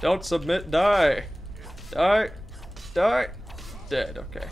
Don't submit, die. Die. Die. Dead, okay.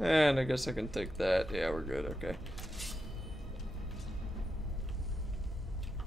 And I guess I can take that. Yeah, we're good, okay.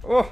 Oh!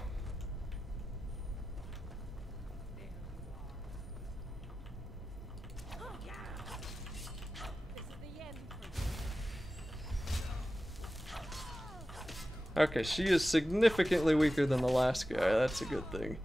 Okay, she is significantly weaker than the last guy. That's a good thing.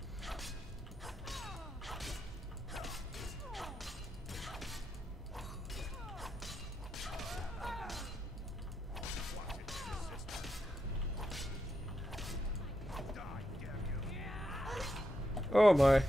Oh my.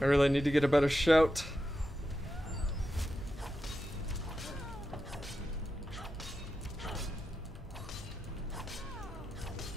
I really need to get a better shout.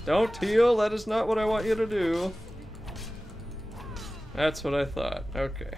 Don't heal, that is not what I want you to do. That's what I thought. Okay.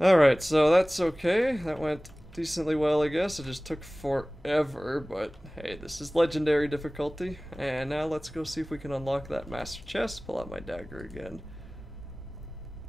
Alright, so that's okay. That went decently well, I guess. It just took forever, but hey, this is legendary difficulty. And now let's go see if we can unlock that master chest, pull out my dagger again.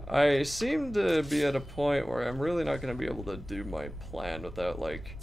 I seem to be at a point where I'm really not going to be able to do my plan without, like,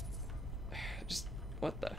what the?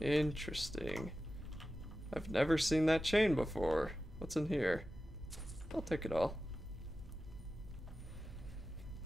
Interesting. I've never seen that chain before. What's in here? I'll take it all.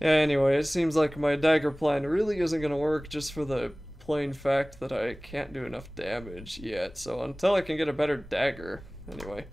Anyway, it seems like my dagger plan really isn't going to work just for the plain fact that I can't do enough damage yet. So until I can get a better dagger, anyway,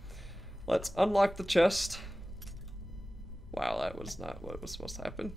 let's unlock the chest. Wow, that was not what was supposed to happen.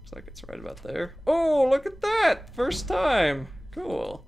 Looks like it's right about there. Oh, look at that! First time! Cool.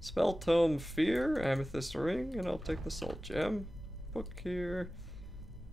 Spell Tome Fear, Amethyst Ring, and I'll take the Soul Gem. Book here.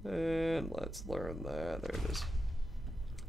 And let's learn that. There it is.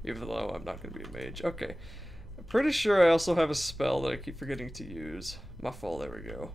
Even though I'm not going to be a mage. Okay. I'm pretty sure I also have a spell that I keep forgetting to use. Muffle, there we go.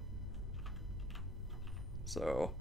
So.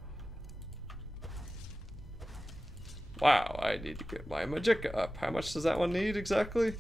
Wow, I need to get my Magicka up. How much does that one need exactly?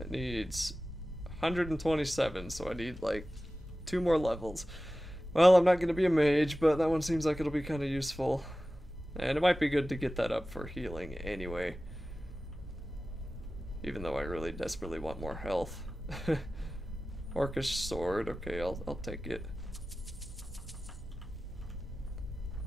It needs 127, so I need like two more levels. Well, I'm not going to be a mage, but that one seems like it'll be kind of useful. And it might be good to get that up for healing anyway. Even though I really desperately want more health. Orcish sword, okay, I'll, I'll take it.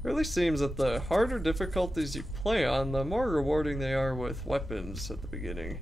Really seems that the harder difficulties you play on, the more rewarding they are with weapons at the beginning.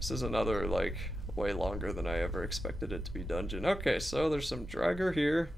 This is another, like, way longer than I ever expected it to be dungeon. Okay, so there's some Draugr here.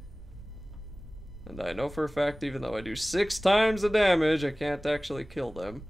And I know for a fact, even though I do six times the damage, I can't actually kill them.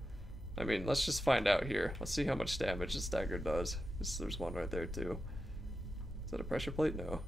I mean, let's just find out here. Let's see how much damage this dagger does. There's one right there, too. Is that a pressure plate? No.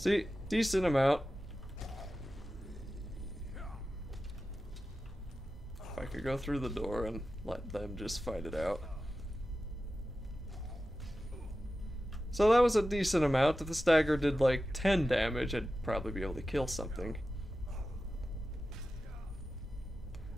See, decent amount. If I could go through the door and let them just fight it out. So that was a decent amount. If the stagger did like 10 damage, I'd probably be able to kill something.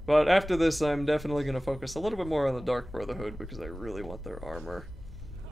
But after this, I'm definitely going to focus a little bit more on the Dark Brotherhood because I really want their armor.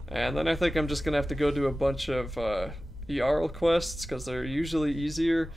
And then I think I'm just going to have to go do a bunch of uh, Jarl quests because they're usually easier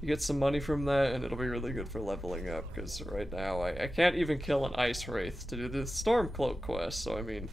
you get some money from that, and it'll be really good for leveling up, because right now I, I can't even kill an Ice Wraith to do the Stormcloak quest, so I mean...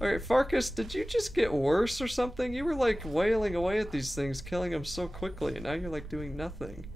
Alright, Farkas, did you just get worse or something? You were like wailing away at these things, killing them so quickly, and now you're like doing nothing.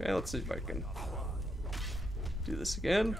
Okay, let's see if I can do this again.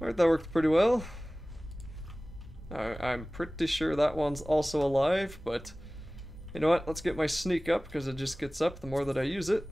Alright, that worked pretty well. I, am pretty sure that one's also alive, but you know what? Let's get my sneak up because it just gets up the more that I use it.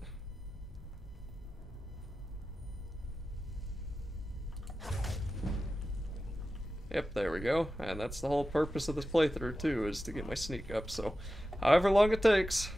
Go. And that's the whole purpose of this playthrough too, is to get my sneak up. So, however long it takes,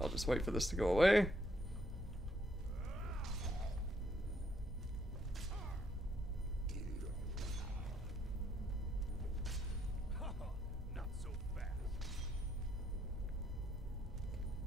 I'll just wait for this to go away.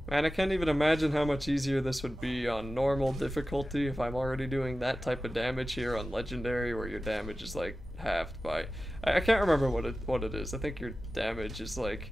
Man, I can't even imagine how much easier this would be on normal difficulty if I'm already doing that type of damage here on legendary where your damage is like halved by I, I can't remember what it what it is. I think your damage is like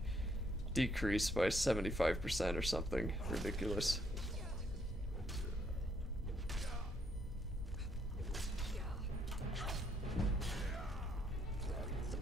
decreased by 75% or something ridiculous.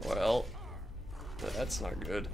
Well, that's not good.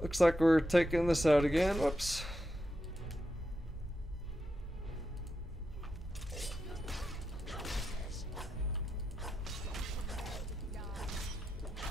Looks like we're taking this out again. Whoops.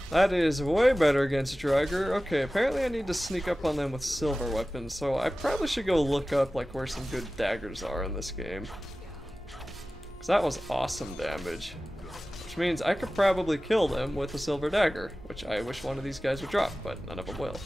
That is way better against Draugr. Okay, apparently I need to sneak up on them with silver weapons, so I probably should go look up like where some good daggers are in this game. Because that was awesome damage. Which means I could probably kill them with a silver dagger, which I wish one of these guys would drop, but none of them will.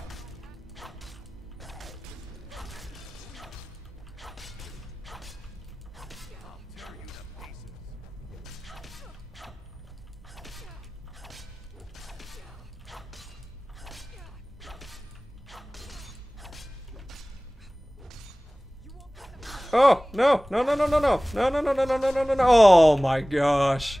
No, no, no, no, no, no, no, no, no, no, no, no, oh my gosh.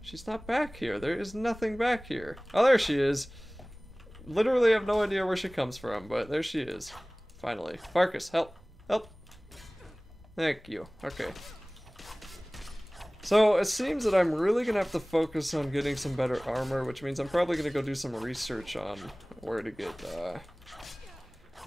She's not back here. There is nothing back here. Oh, there she is. Literally have no idea where she comes from, but there she is. Finally. Farkas, help. Help. Thank you. Okay. So, it seems that I'm really going to have to focus on getting some better armor, which means I'm probably going to go do some research on where to get, uh,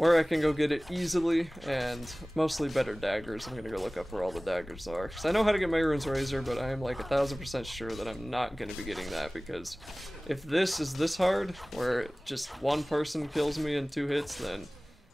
where I can go get it easily, and mostly better daggers. I'm gonna go look up where all the daggers are. Because I know how to get Mehrunes' Razor, but I am like a thousand percent sure that I'm not gonna be getting that, because if this is this hard, where just one person kills me in two hits, then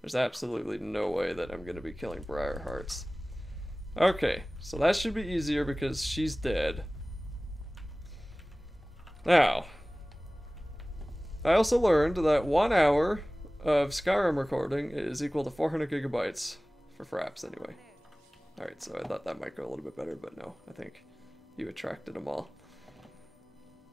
there's absolutely no way that I'm gonna be killing Briar Hearts. Okay, so that should be easier because she's dead. Now, I also learned that one hour of Skyrim recording is equal to 400 gigabytes for Fraps anyway. Alright, so I thought that might go a little bit better, but no, I think you attracted them all.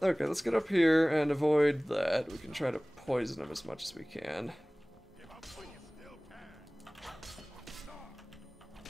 Okay, let's get up here and avoid that. We can try to poison them as much as we can.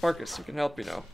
Marcus, we can help you now.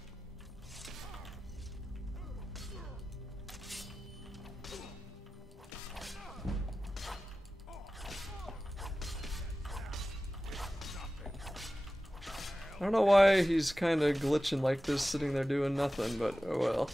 Don't know why he's kind of glitching like this, sitting there doing nothing, but oh well.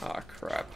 Ah, crap.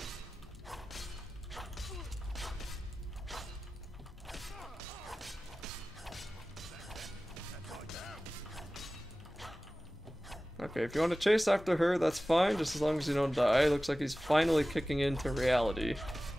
Okay, if you want to chase after her, that's fine, just as long as you don't die. Looks like he's finally kicking into reality.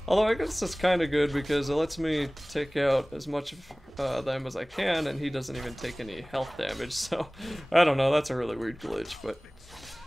Although I guess it's kind of good because it lets me take out as much of uh, them as I can, and he doesn't even take any health damage, so I don't know, that's a really weird glitch, but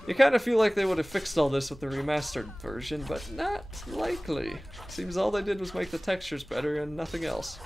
you kind of feel like they would have fixed all this with the remastered version, but not likely. Seems all they did was make the textures better and nothing else.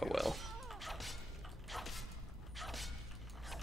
Oh well.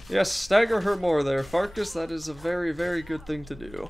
Yes, stagger her more there, Farkas, that is a very, very good thing to do.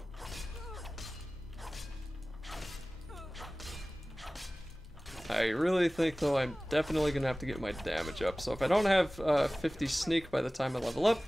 I really think, though, I'm definitely going to have to get my damage up. So if I don't have uh, 50 sneak by the time I level up,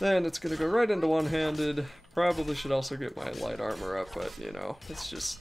then it's going to go right into one-handed. Probably should also get my light armor up, but, you know, it's just...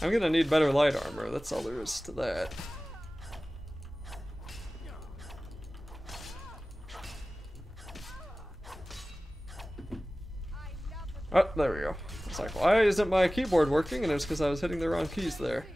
I'm going to need better light armor. That's all there is to that. Oh, there we go. It's like, why isn't my keyboard working? And it was because I was hitting the wrong keys there.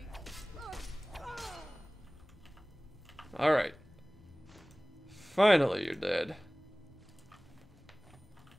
Alright. Finally, you're dead.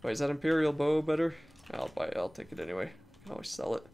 Wait, is that Imperial Bow better? I'll buy it. I'll take it anyway. I can always sell it.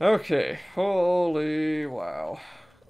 Okay, holy wow.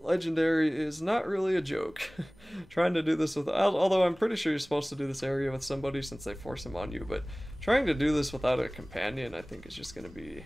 Legendary is not really a joke. trying to do this with, although I'm pretty sure you're supposed to do this area with somebody since they force them on you, but trying to do this without a companion I think is just going to be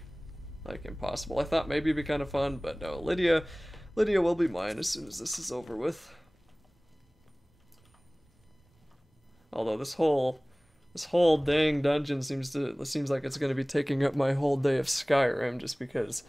like impossible. I thought maybe it'd be kind of fun, but no. Lydia, Lydia will be mine as soon as this is over with. Although this whole this whole dang dungeon seems to seems like it's going to be taking up my whole day of Skyrim just because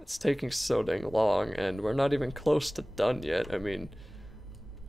it's taking so dang long and we're not even close to done yet. I mean,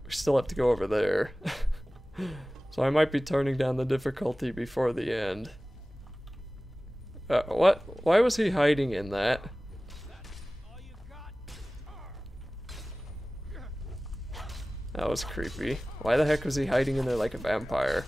we still have to go over there. so I might be turning down the difficulty before the end. Uh, what? Why was he hiding in that? That was creepy. Why the heck was he hiding in there like a vampire?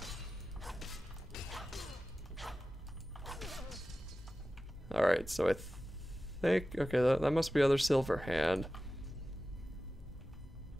Alright, so I th think... Okay, that, that must be other silver hand.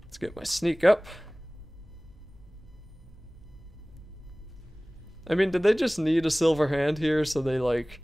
Let's get my sneak up. I mean, did they just need a silver hand here so they, like,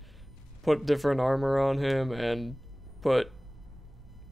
put different armor on him and put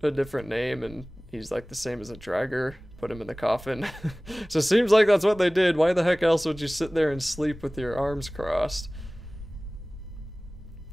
a different name and he's, like, the same as a Draugr? Put him in the coffin. so it seems like that's what they did. Why the heck else would you sit there and sleep with your arms crossed?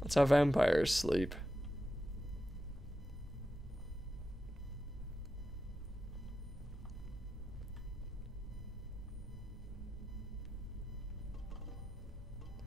That's how vampires sleep.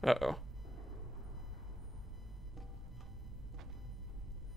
Uh-oh.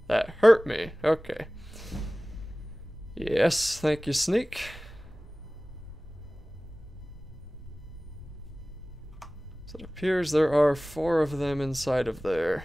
That hurt me. Okay. Yes, thank you, Sneak. So it appears there are four of them inside of there.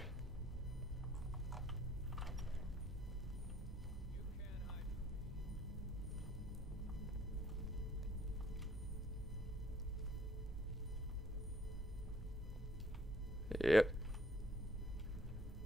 Yep.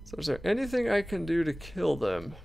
So is there anything I can do to kill them?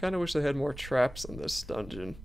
Kind of wish they had more traps in this dungeon.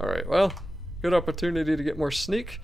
Alright, well, good opportunity to get more sneak.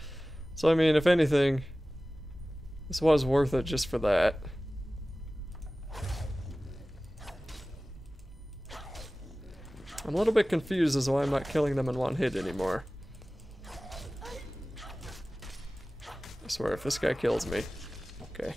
So, I mean, if anything, this was worth it just for that. I'm a little bit confused as to why I'm not killing them in one hit anymore. I swear, if this guy kills me... Okay.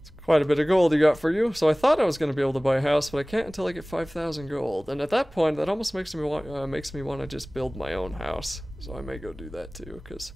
It's quite a bit of gold you got for you. So I thought I was going to be able to buy a house, but I can't until I get 5,000 gold. And at that point, that almost makes me want uh, makes me want to just build my own house. So I may go do that too, because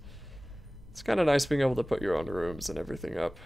it's kind of nice being able to put your own rooms and everything up.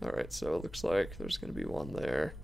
Alright, so it looks like there's going to be one there.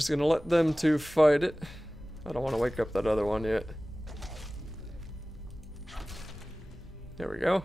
Just gonna let them two fight it. I don't want to wake up that other one yet. There we go.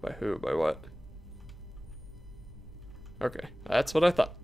By who? By what? Okay, that's what I thought.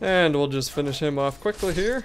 And we'll just finish him off quickly here.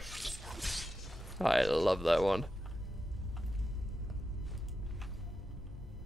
I love that one.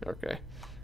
Okay.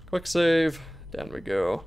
Quick save. Down we go.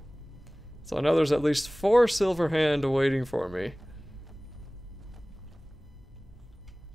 So I know there's at least four silver hand waiting for me.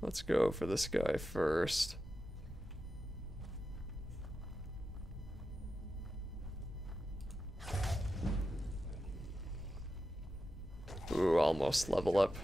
Let's go for this guy first. Ooh, almost level up.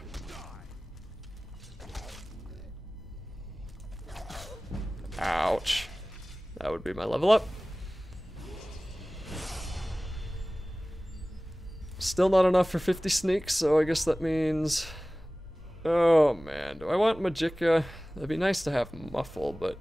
Ouch. That would be my level up. Still not enough for 50 sneaks, so I guess that means... Oh, man. do I want Magicka? It'd be nice to have Muffle, but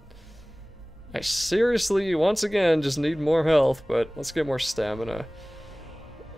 I seriously, once again, just need more health, but let's get more stamina.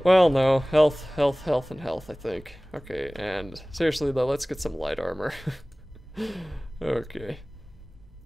Well, no. Health, health, health, and health, I think. Okay, and seriously, though, let's get some light armor. okay.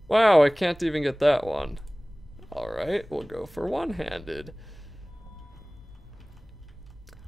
Wow, I can't even get that one. Alright, we'll go for one-handed.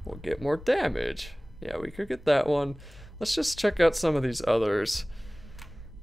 We'll get more damage. Yeah, we could get that one. Let's just check out some of these others.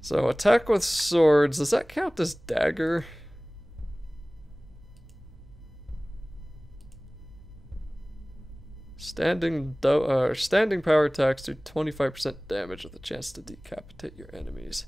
So, attack with swords, does that count as dagger? Standing uh, standing power attacks do 25% damage with a chance to decapitate your enemies.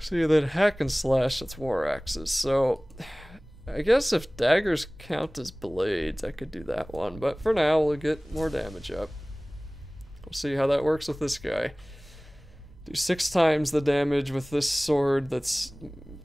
See, then hack and slash, that's war axes. So, I guess if daggers count as blades, I could do that one. But for now, we'll get more damage up. We'll see how that works with this guy. Do six times the damage with this sword that's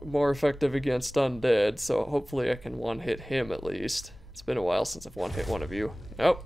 more effective against undead, so hopefully I can one-hit him at least. It's been a while since I've one-hit one of you. Oh,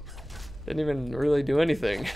didn't even really do anything.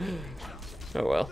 oh well.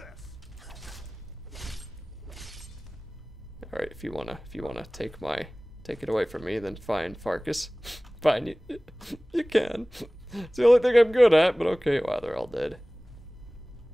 Alright, if you wanna if you wanna take my take it away from me, then fine, Farkas. fine, you, you can. It's the only thing I'm good at, but okay, wow, they're all dead.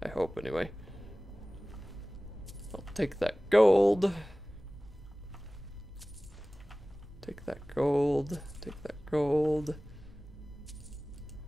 I hope, anyway. I'll take that gold. Take that gold. Take that gold.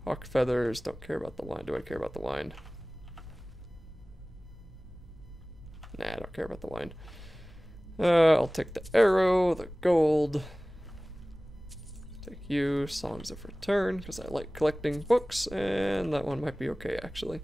Hawk feathers. Don't care about the wine. Do I care about the wine? Nah, I don't care about the wine. Uh, I'll take the arrow, the gold. Take you, Songs of Return, because I like collecting books, and that one might be okay, actually.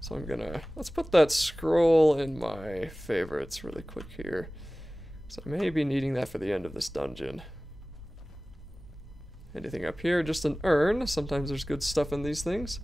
So I'm gonna, let's put that scroll in my favorites really quick here. So I may be needing that for the end of this dungeon. Anything up here? Just an urn. Sometimes there's good stuff in these things.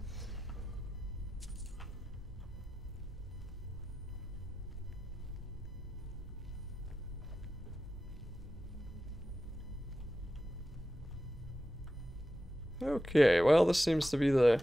Okay, well, this seems to be the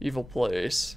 evil place.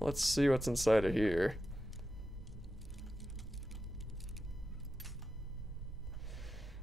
Let's see what's inside of here.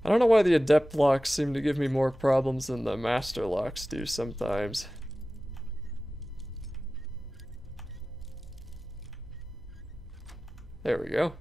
I don't know why the adept locks seem to give me more problems than the master locks do sometimes. There we go.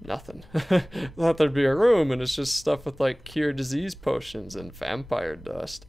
Nothing. Thought there'd be a room and it's just stuff with like cure disease potions and vampire dust,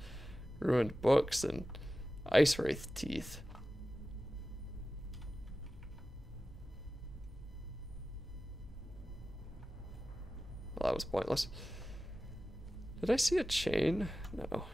ruined books and ice wraith teeth. Was pointless. Did I see a chain? No.